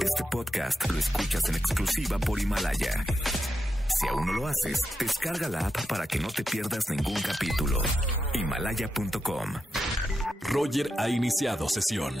Este podcast lo escuchas en exclusiva por Himalaya. Si aún no lo haces, descarga la app para que no te pierdas ningún capítulo. Himalaya.com. Roger ha iniciado sesión.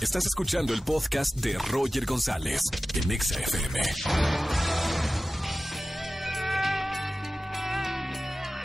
Estás escuchando el podcast de Roger González en Exa FM.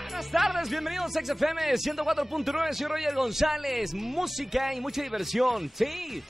Buenas tardes, bienvenidos a XFM 104.9, soy Roger González, música y mucha diversión, sí,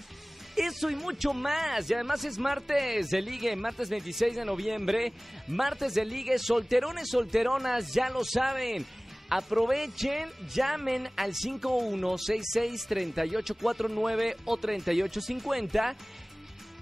eso y mucho más, y además es martes de ligue, martes 26 de noviembre, martes de ligue, solterones, solteronas, ya lo saben, aprovechen, llamen al 5166-3849 o 3850,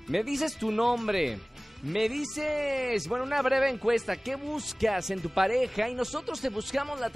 me dices tu nombre, me dices, bueno, una breve encuesta, ¿qué buscas en tu pareja? Y nosotros te buscamos la,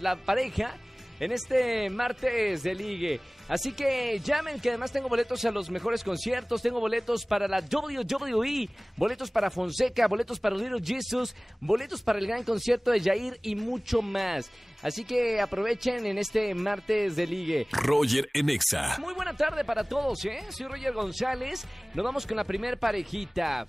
la pareja en este martes de ligue. Así que llamen, que además tengo boletos a los mejores conciertos, tengo boletos para la WWE, boletos para Fonseca, boletos para Little Jesus, boletos para el gran concierto de Jair y mucho más. Así que aprovechen en este martes de ligue. Roger en Exa. Muy buena tarde para todos, ¿eh? Soy Roger González. Nos vamos con la primer parejita.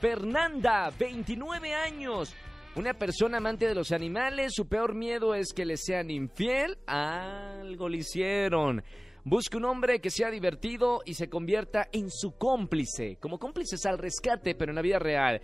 Fernanda, 29 años. Una persona amante de los animales. Su peor miedo es que le sean infiel. Algo le hicieron. Busca un hombre que sea divertido y se convierta en su cómplice. Como cómplices al rescate, pero en la vida real.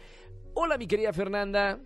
Hola, mi querida Fernanda.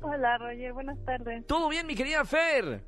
Hola, Roger, buenas tardes. ¿Todo bien, mi querida Fer?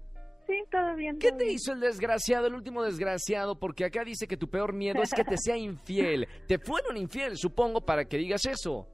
Sí, todo bien. ¿Qué todo te bien. hizo el desgraciado, el último desgraciado? Porque acá dice que tu peor miedo es que te sea infiel. Te fueron infiel, supongo, para que digas eso.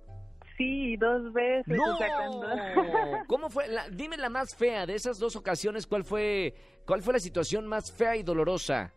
Sí, dos veces. ¡No! o sea, ¿Cómo fue? La- dime la más fea de esas dos ocasiones. ¿Cuál fue, ¿Cuál fue la situación más fea y dolorosa?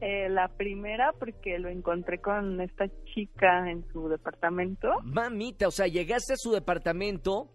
Eh, la primera, porque lo encontré con esta chica en su departamento. Mamita, o sea, llegaste a su departamento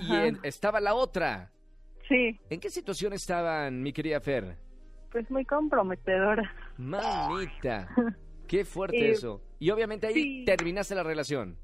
y en- estaba la otra. Sí, ¿En qué situación estaban, mi querida Fer? pues muy comprometedora. Mamita, qué fuerte Eh, eso. Y obviamente ahí sí. terminaste la relación.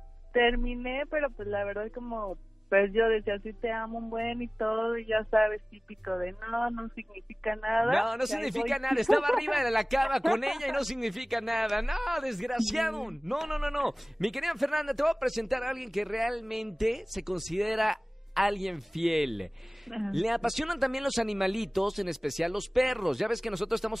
Terminé, pero pues la verdad como, pues yo decía, sí te amo un buen y todo, y ya sabes, típico de no, no significa nada. No, no significa voy. nada. Estaba arriba de la cama con ella y no significa nada. No, desgraciado. Mm. No, no, no, no. Mi querida Fernanda, te voy a presentar a alguien que realmente se considera alguien fiel. Ajá. Le apasionan también los animalitos, en especial los perros. Ya ves que nosotros estamos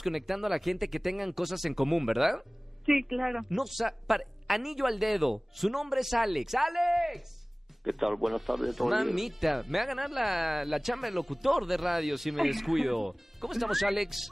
conectando a la gente que tengan cosas en común, ¿verdad? Sí, claro. No, para- anillo al dedo. Su nombre es Alex. ¡Alex! ¿Qué tal? Buenas tardes. Mamita, me va a ganar la, la chamba de locutor de radio si me descuido. ¿Cómo estamos, Alex?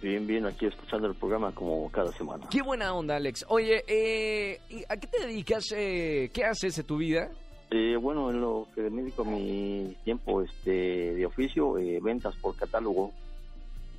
Bien, bien, aquí escuchando el programa como cada semana. Qué buena onda, Alex. Oye, eh, ¿y ¿a qué te dedicas? Eh, ¿Qué haces de tu vida? Eh, bueno, en lo que me dedico a mi tiempo este, de oficio, eh, ventas por catálogo,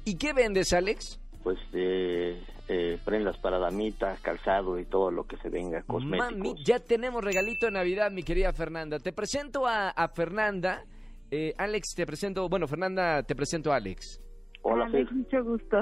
¿Y qué vendes, Alex? Pues eh, eh, prendas para damitas, calzado y todo lo que se venga, cosméticos. Mami, ya tenemos regalito de Navidad, mi querida Fernanda. Te presento a, a Fernanda. Eh, Alex, te presento. Bueno, Fernanda, te presento a Alex. Hola, Alex, Fer, mucho gusto.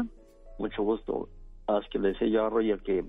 mucho gusto. Ah, Es que le decía yo a Roger que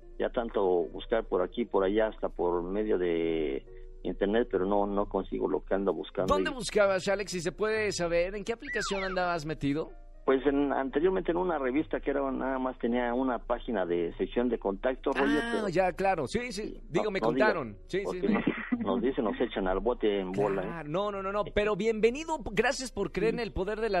ya tanto buscar por aquí, por allá, hasta por medio de internet, pero no no consigo lo que ando buscando. ¿Dónde Y- buscabas, Alex? Si se puede saber, ¿en qué aplicación andabas metido? Pues en- anteriormente en una revista que era nada más tenía una página de sección de contacto, Roger, Ah, pero ya, claro. Sí, sí. Digo, no- me contaron. diga, Sí, sí. Nos, nos dicen, nos echan al bote en bola. ¿eh? No, no, no, no, pero bienvenido, gracias por creer en el poder de la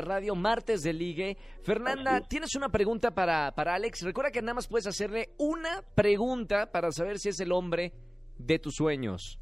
radio, martes de ligue. Fernanda, tienes una pregunta para, para Alex. Recuerda que nada más puedes hacerle una pregunta para saber si es el hombre de tus sueños.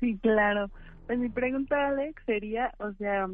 Sí, claro. Pues mi pregunta, Alex, sería, o sea,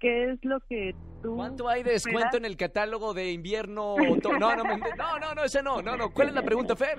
¿qué es lo que tú... ¿Cuánto hay de descuento en el catálogo de invierno? No, no, no, no, no, ese no, no, no. ¿Cuál es la pregunta, Fer?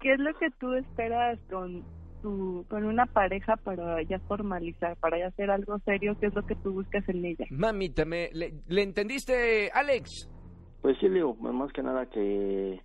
¿Qué es lo que tú esperas con tu, con una pareja para ya formalizar, para ya hacer algo serio? ¿Qué es lo que tú buscas en ella? Mamita, me, le, ¿le entendiste, Alex? Pues sí, Leo, más que nada que,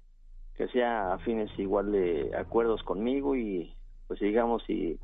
que sea afines igual de acuerdos conmigo y pues digamos, si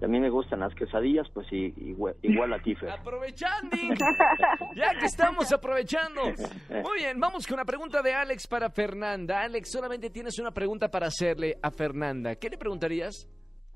también me gustan las quesadillas, pues igual, igual a ti, Fer. Aprovechando. Ya que estamos aprovechando. Muy bien, vamos con la pregunta de Alex para Fernanda. Alex, solamente tienes una pregunta para hacerle a Fernanda. ¿Qué le preguntarías?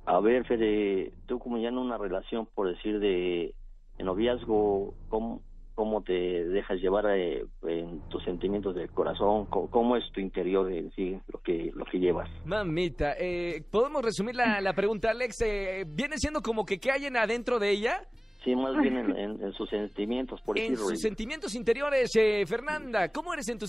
A ver, Fede, tú como ya en una relación, por decir, de, de noviazgo, ¿cómo, cómo te dejas llevar eh, en tus sentimientos del corazón, cómo, cómo es tu interior en sí, lo que, lo que llevas. Mamita, eh, ¿podemos resumir la, la pregunta, Alex? Eh, ¿Viene siendo como que qué hay en adentro de ella? Sí, más bien en, en- en sus sentimientos, por En decirlo. sus sentimientos interiores, eh, Fernanda, ¿cómo eres en tus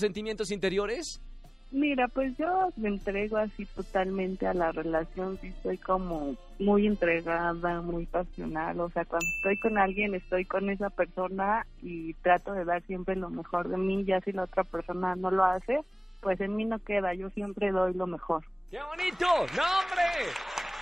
sentimientos interiores? Mira, pues yo me entrego así totalmente a la relación, sí estoy como muy entregada, muy pasional, o sea, cuando estoy con alguien estoy con esa persona y trato de dar siempre lo mejor de mí, ya si la otra persona no lo hace, pues en mí no queda, yo siempre doy lo mejor. ¡Qué bonito! ¡No!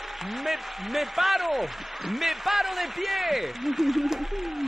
¡Me, me paro! ¡Me paro de pie!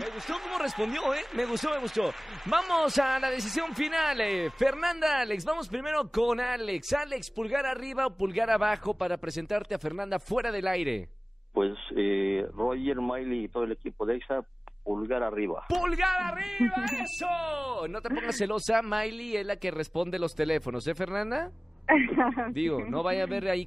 Me gustó cómo respondió, ¿eh? Me gustó, me gustó. Vamos a la decisión final. eh. Fernanda, Alex, vamos primero con Alex. Alex, pulgar arriba o pulgar abajo para presentarte a Fernanda fuera del aire. Pues eh, Roger, Miley y todo el equipo de EXA, pulgar arriba. ¡Pulgar arriba! ¡Eso! No te pongas celosa, Miley es la que responde los teléfonos, ¿eh, Fernanda? Digo, no vaya a haber ahí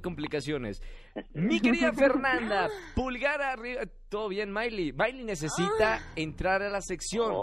complicaciones. Mi querida Fernanda, pulgar arriba. Todo bien, Miley. Miley necesita entrar a la sección.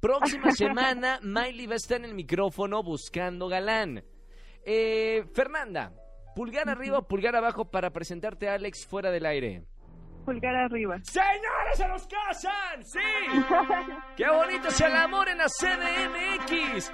Próxima semana, Miley va a estar en el micrófono buscando galán. Eh, Fernanda, pulgar arriba o pulgar abajo para presentarte a Alex fuera del aire. Pulgar arriba. ¡Señores, se nos casan! ¡Sí! ¡Qué bonito es el amor en la CDMX!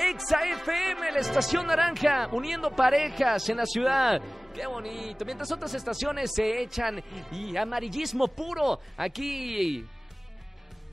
Exa FM, la estación naranja, uniendo parejas en la ciudad. ¡Qué bonito! Mientras otras estaciones se echan y amarillismo puro aquí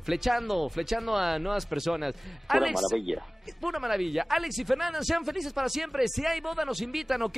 flechando, flechando a nuevas personas. Pura Alex, maravilla. pura maravilla. Alex y Fernanda, sean felices para siempre. Si hay boda, nos invitan, ¿ok?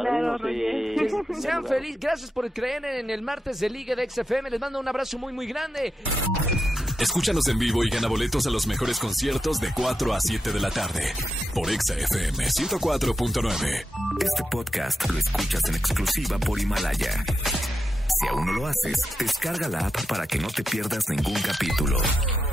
Claro, Padrinos, Roger. Sean felices. Gracias por creer en el martes de Liga de XFM. Les mando un abrazo muy, muy grande. Escúchanos en vivo y gana boletos a los mejores conciertos de 4 a 7 de la tarde por Exa FM 104.9. Este podcast lo escuchas en exclusiva por Himalaya. Si aún no lo haces, descarga la app para que no te pierdas ningún capítulo.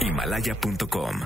Himalaya.com